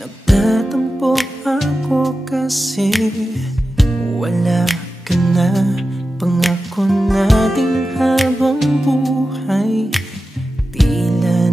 Nagtatampo ako kasi Wala ka na. Pangako nating habang buhay Tila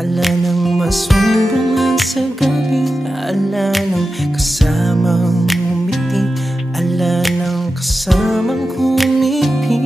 Ala nang masumbungan sa gabi Ala nang kasamang umiti Ala nang kasamang kumiti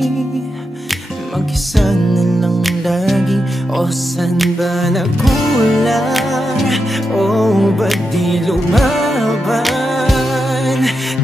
Mag-isa na lang lagi O san ba nagkulang? O ba't di lumaban?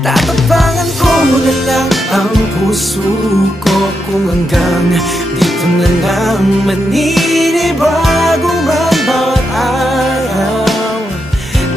Tatapangan ko na lang ang puso ko Kung hanggang dito na lang maninibago man bawat araw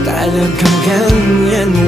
Talagang ganyan,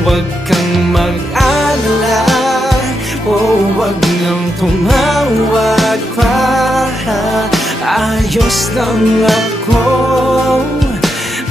huwag kang mag-alala. O wag nang tumawag pa. Ayos lang ako.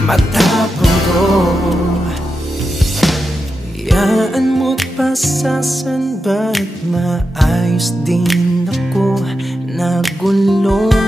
Matapang ko. Yaan mo't pasasan ba't maayos din ako. Nagulo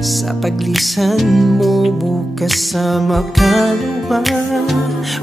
Sa paglisan mo bukas sa makalawa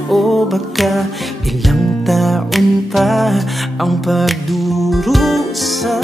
O baka ilang taon pa ang pagdurusa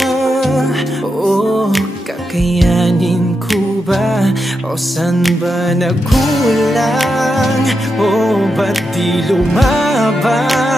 O kakayanin ko ba? O san ba nagkulang O ba't di lumaban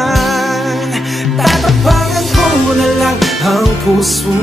puso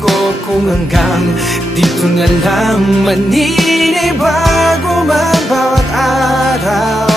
ko Kung hanggang dito na lang maninibago man bawat araw.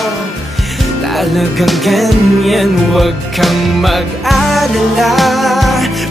Talagang ganyan, huwag kang mag-alala.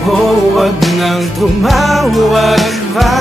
O wag nang tumawag pa.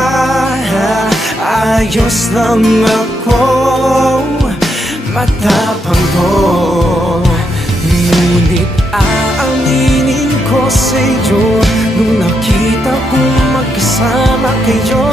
Ayos lang ako Matapang ko. Ngunit aaminin ko sa'yo magkasama kayo?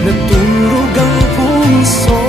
Natulog ang puso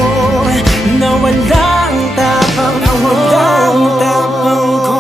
Na walang tapang Na walang tapang ko.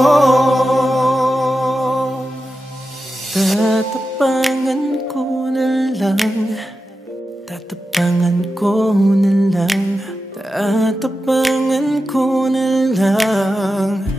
Tatapangan ko na lang. Tatapangan ko na lang. Tatapangan ko na lang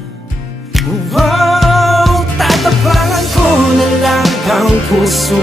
puso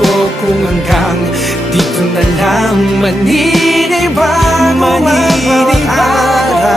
ko Kung hanggang dito na lang maninibago Maninibago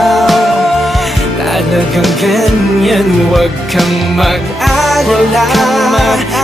Talagang ganyan, huwag kang mag-alala.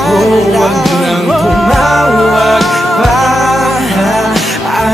O huwag nang tumawag pa.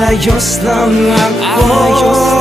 Ayos lang ako